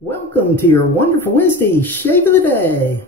Welcome to your wonderful Wednesday shave of the day.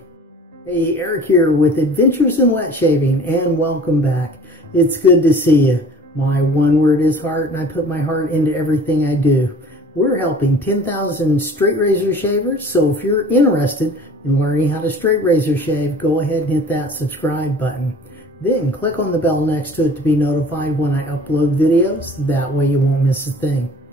Hey, Eric here with Adventures in Wet Shaving and welcome back. It's good to see you. My one word is heart and I put my heart into everything I do. We're helping 10,000 straight razor shavers, so if you're interested in learning how to straight razor shave, go ahead and hit that subscribe button. Then click on the bell next to it to be notified when I upload videos. That way you won't miss a thing.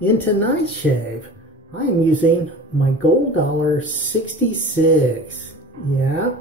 In tonight's shave, I am using my Gold Dollar 66. Yeah,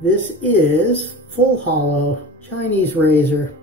this is full hollow Chinese razor.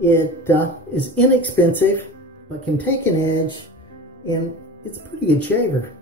It uh, is inexpensive, but can take an edge, and it's pretty good shaver.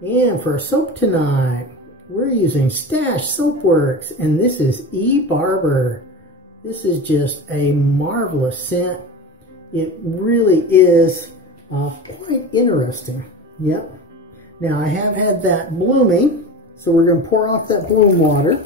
And for soap tonight, we're using Stache Soap Works, and this is E. Barber. This is just a marvelous scent. It really is uh, quite interesting. Yep. Now I have had that blooming, so we're going to pour off that bloom water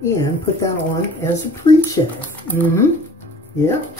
and put that on as a pre-shave. Mm-hmm. Yep.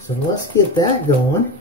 So let's get that going.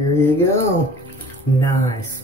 There you go. Nice.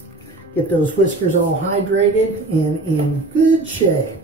Get those whiskers all hydrated and in good shape.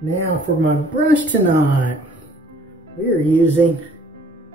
Now for my brush tonight, we are using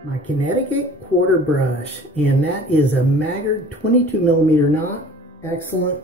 my Connecticut quarter brush, and that is a Maggard 22 millimeter knot. Excellent.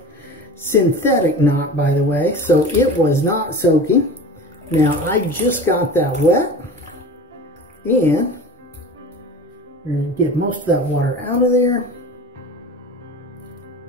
Synthetic knot, by the way, so it was not soaking. Now, I just got that wet, and to get most of that water out of there.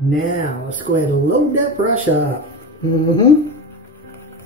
Now, let's go ahead and load that brush up. Mm-hmm.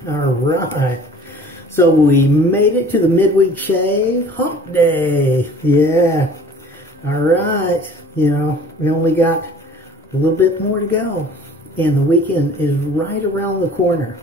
All right. So we made it to the midweek shave hump day. Yeah. All right. You know, we only got a little bit more to go. And the weekend is right around the corner.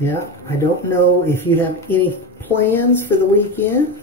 Yeah, I don't know if you have any plans for the weekend,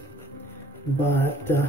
but uh,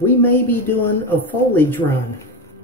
we may be doing a foliage run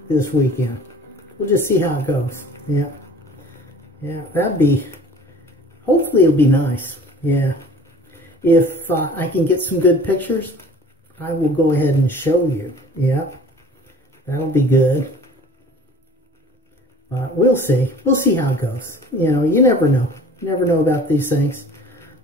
this weekend. We'll just see how it goes. Yeah. Yeah, that'd be, hopefully it'll be nice. Yeah. If uh, I can get some good pictures, I will go ahead and show you. Yeah. That'll be good. But we'll see. We'll see how it goes. You know, you never know. You never know about these things.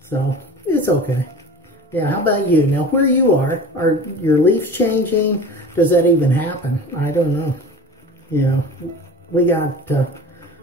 So, it's okay. Yeah, how about you? Now, where you are, are your leaves changing? Does that even happen? I don't know. You know, we got uh,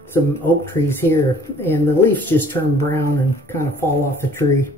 some oak trees here, and the leaves just turn brown and kind of fall off the tree.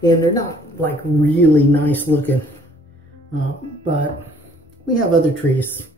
And they're not, like, really nice looking. Uh, but we have other trees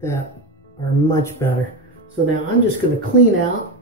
that are much better. So now I'm just going to clean out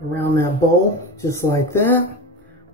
around that bowl, just like that.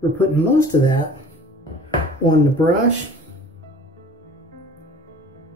We're putting most of that on the brush.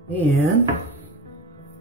And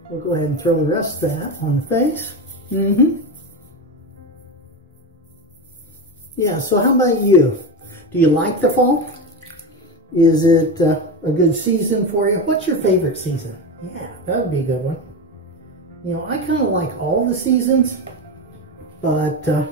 we'll go ahead and throw the rest of that on the face. Mm-hmm. Yeah, so how about you? Do you like the fall? Is it uh, a good season for you? What's your favorite season? Yeah, that would be a good one. You know, I kind of like all the seasons, but uh,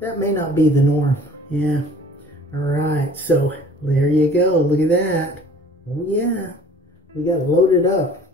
that may not be the norm. Yeah. All right, so there you go. Look at that. Oh, yeah. We got loaded up.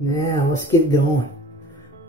Now, let's get going.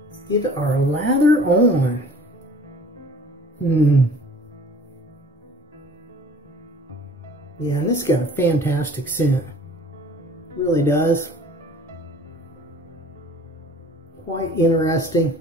Let's get our lather on. Hmm. Yeah, and this got a fantastic scent. Really does. Quite interesting.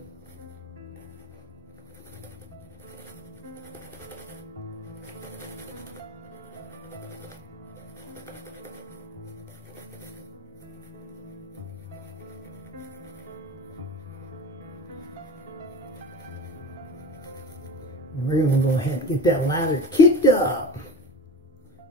We're going to go ahead and get that lather kicked up.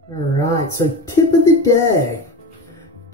All right, so tip of the day.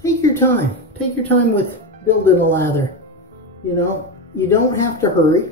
Take your time. Take your time with building a lather. You know, you don't have to hurry.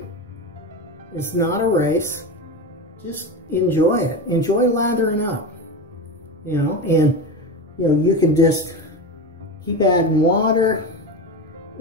It's not a race. Just enjoy it. Enjoy lathering up. You know, and you know, you can just keep adding water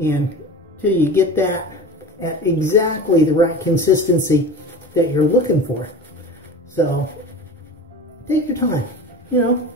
and till you get that at exactly the right consistency that you're looking for. So take your time, you know.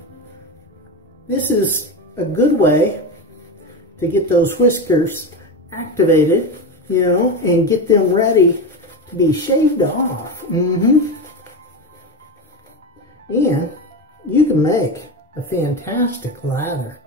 This is a good way to get those whiskers activated, you know, and get them ready to be shaved off. Mm-hmm. And you can make a fantastic lather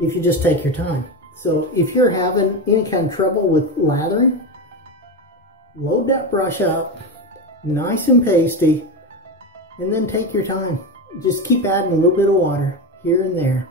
if you just take your time. So if you're having any kind of trouble with lathering, load that brush up, nice and pasty, and then take your time. Just keep adding a little bit of water here and there,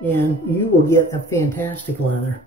and you will get a fantastic lather.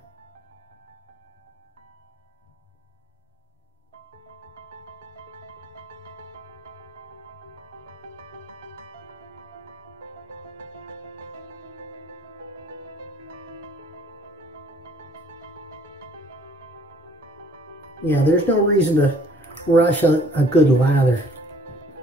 Yeah, there's no reason to rush a, a good lather.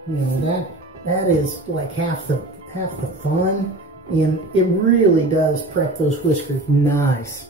You know, that that is like half the half the fun. And it really does prep those whiskers nice.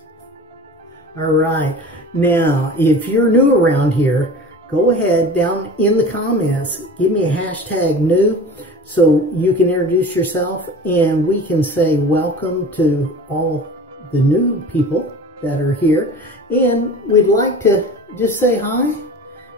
All right. Now, if you're new around here, go ahead down in the comments, give me a hashtag new so you can introduce yourself and we can say welcome to all the new people that are here. And we'd like to just say hi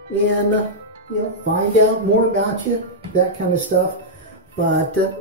and, you know, find out more about you, that kind of stuff. But, uh,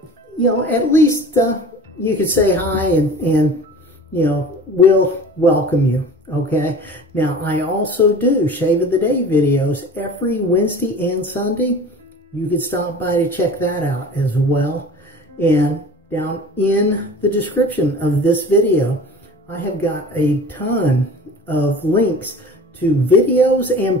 you know, at least uh, you could say hi and, and, you know, we'll welcome you, okay? Now, I also do Shave of the Day videos every Wednesday and Sunday. You can stop by to check that out as well. And down in the description of this video, I have got a ton of links to videos and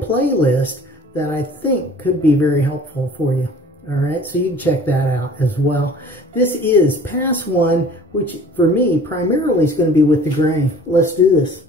playlists that I think could be very helpful for you. All right, so you can check that out as well. This is pass one, which for me primarily is going to be with the grain. Let's do this.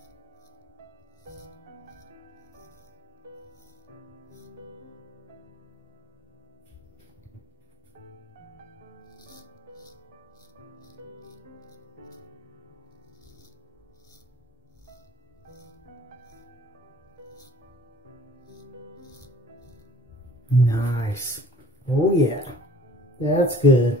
That's good.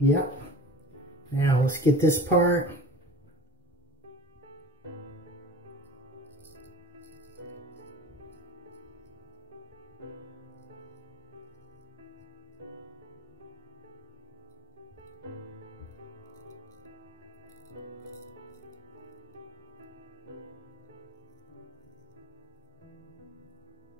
Yep. Now let's get this part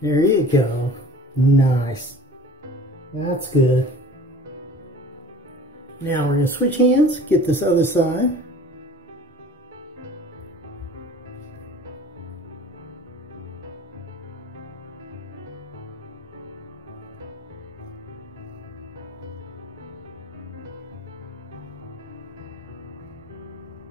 There you go. Nice. That's good. Now we're going to switch hands, get this other side.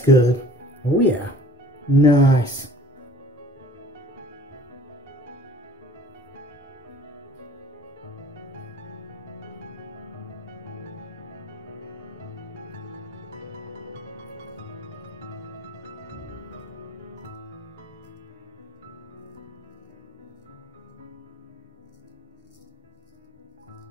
Good. Oh yeah. Nice.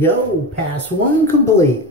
Go. Pass one complete.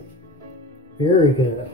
Very good.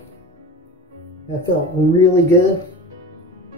That felt really good.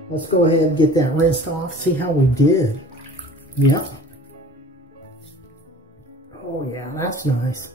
Let's go ahead and get that rinsed off. See how we did. Yep. Oh yeah, that's nice.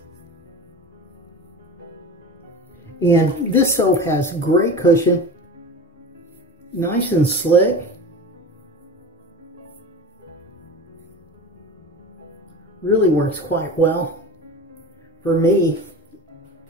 And this soap has great cushion. Nice and slick. Really works quite well for me,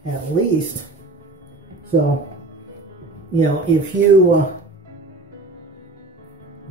at least. So, you know, if you, uh,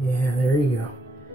yeah, there you go.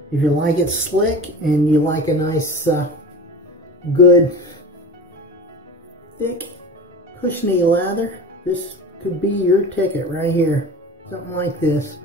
If you like it slick and you like a nice, uh, good, thick, cushiony lather, this could be your ticket right here. Something like this.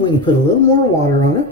We can put a little more water on it.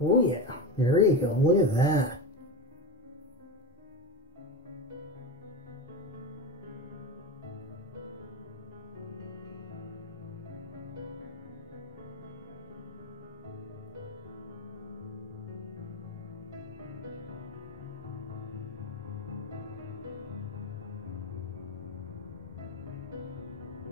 Oh yeah, there you go. Look at that.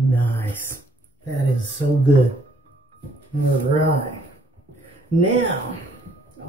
Nice. That is so good. All right. Now,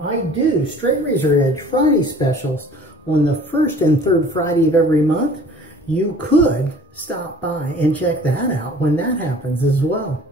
I do Straight Razor Edge Friday specials on the first and third Friday of every month. you could stop by and check that out when that happens as well.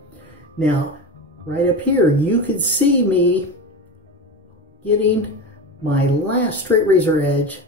Now, right up here, you could see me getting my last straight razor edge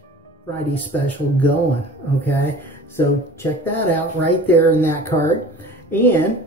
Friday special going, okay? So check that out right there in that card. And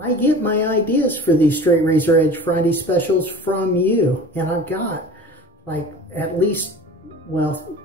I get my ideas for these straight razor edge Friday specials from you. And I've got like at least, well,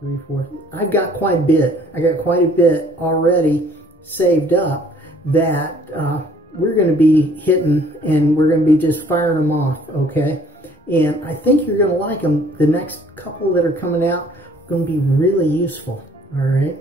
three, four, I've got quite a bit. I got quite a bit already saved up that uh, we're going to be hitting and we're going to be just firing them off, okay? And I think you're going to like them. The next couple that are coming out are going to be really useful, all right?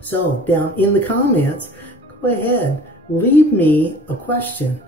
So down in the comments, go ahead, leave me a question,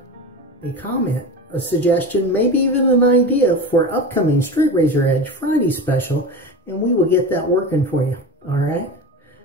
a comment, a suggestion, maybe even an idea for upcoming Straight Razor Edge Friday special, and we will get that working for you, all right?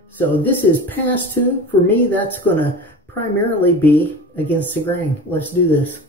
So this is pass two. For me, that's going to primarily be against the grain. Let's do this.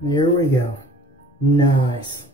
There we go. Nice.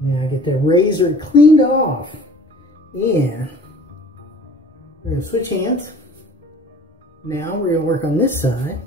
Now get that razor cleaned off. And we're going to switch hands. Now we're going to work on this side.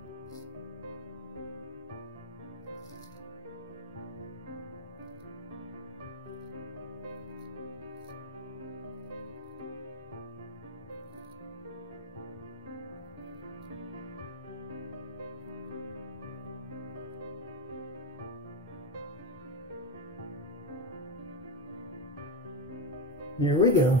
There we go.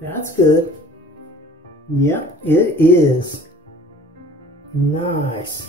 That's good. Yep, it is. Nice.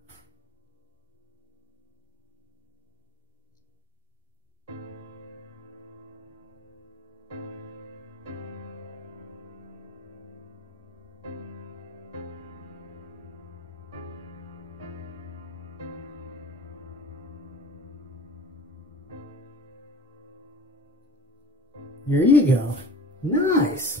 There you go. Nice.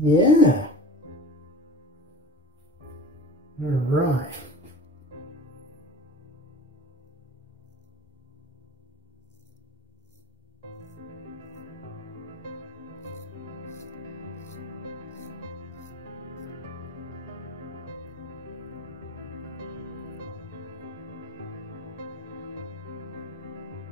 Yeah.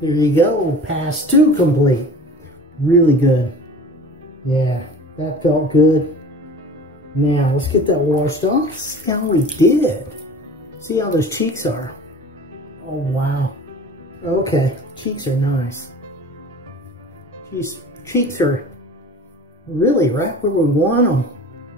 There you go. Pass two complete. Really good. Yeah, that felt good. Now, let's get that washed off. See how we did. See how those cheeks are. Oh, wow. Okay, cheeks are nice. Cheeks, cheeks are really right where we want them.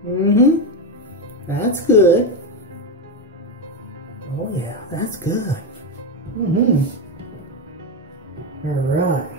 Mm-hmm. That's good. Oh, yeah, that's good. Mm-hmm. All right.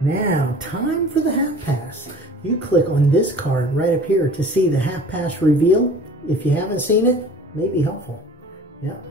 Now, time for the half pass. You click on this card right up here to see the half pass reveal. If you haven't seen it, may be helpful. Yep.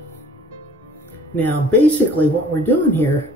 Now, basically what we're doing here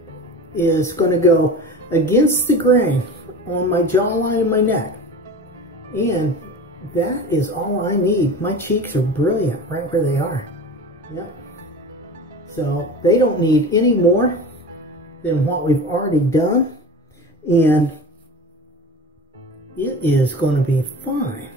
is going to go against the grain on my jawline and my neck. And that is all I need. My cheeks are brilliant right where they are. Yep. So they don't need any more than what we've already done. And it is going to be fine.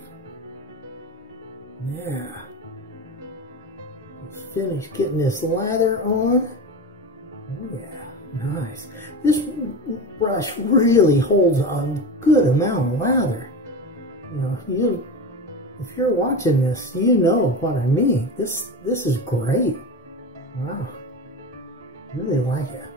Now, let's finish getting this lather on. Oh yeah, nice. This brush really holds a good amount of lather. You know, you if you're watching this, you know what I mean. This this is great. Wow. Really like it.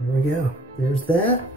There we go. There's that.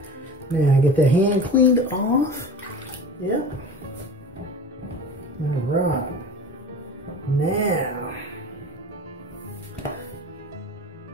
Now get the hand cleaned off. Yep. All right. Now,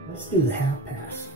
let's do the half pass.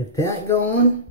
Get that going.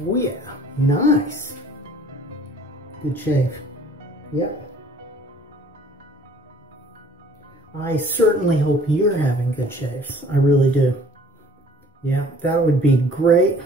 Oh yeah, nice. Good shave. Yep. I certainly hope you're having good shaves. I really do. Yeah, that would be great.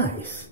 nice.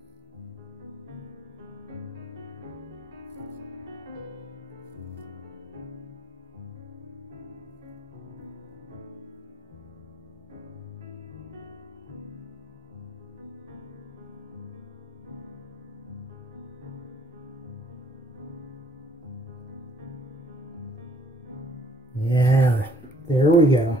Yeah, there we go.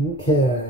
Okay.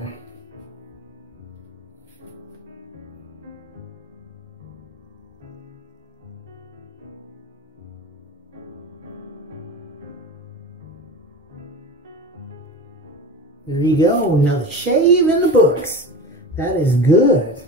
There you go, another shave in the books. That is good.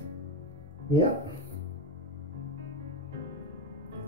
Yep.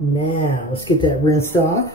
Now, let's get that rinsed off.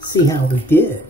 See how we did.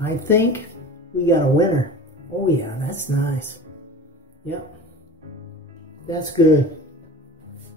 I think we got a winner. Oh yeah, that's nice. Yep. That's good.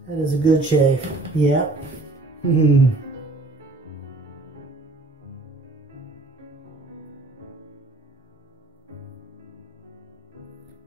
That is a good shave. Yep. Hmm.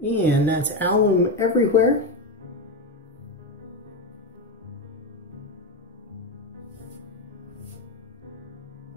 And that's alum everywhere.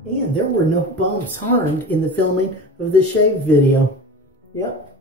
And there were no bumps harmed in the filming of the shave video. Yep.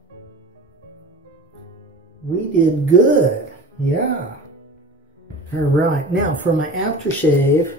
We did good. Yeah. All right. Now for my aftershave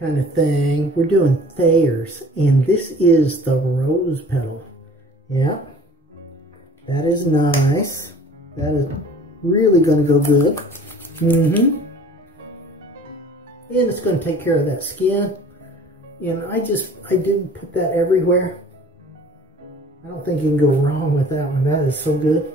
kind of thing, we're doing Thayer's. And this is the rose petal. Yep. That is nice. That is really going to go good. Mm-hmm. And it's going to take care of that skin. And I just, I didn't put that everywhere. I don't think you can go wrong with that one. That is so good.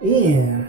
And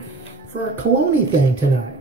for our cologne thing tonight,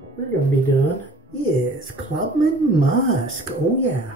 what we're going to be doing is Clubman Musk. Oh, yeah.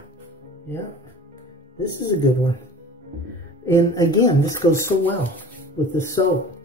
Yeah. This is a good one. And again, this goes so well with the soap,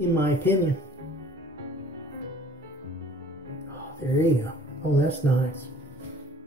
in my opinion. Oh, there you go. Oh, that's nice.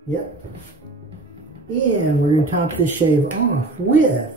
Yep. And we're going to top this shave off with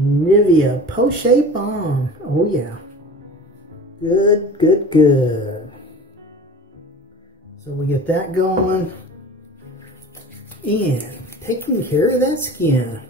Nivea Post-Shave Balm. Oh, yeah. Good, good, good. So we get that going. And taking care of that skin.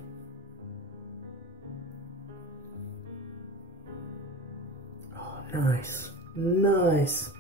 Nice. Nice.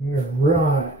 You're right.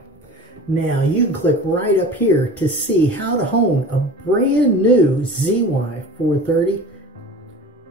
Now you can click right up here to see how to hone a brand new ZY430.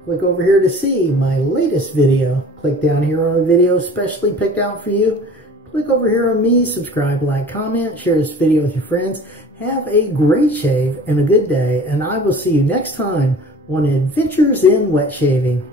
Click over here to see my latest video. Click down here on the video specially picked out for you. Click over here on me, subscribe, like, comment, share this video with your friends. Have a great shave and a good day, and I will see you next time on Adventures in Wet Shaving.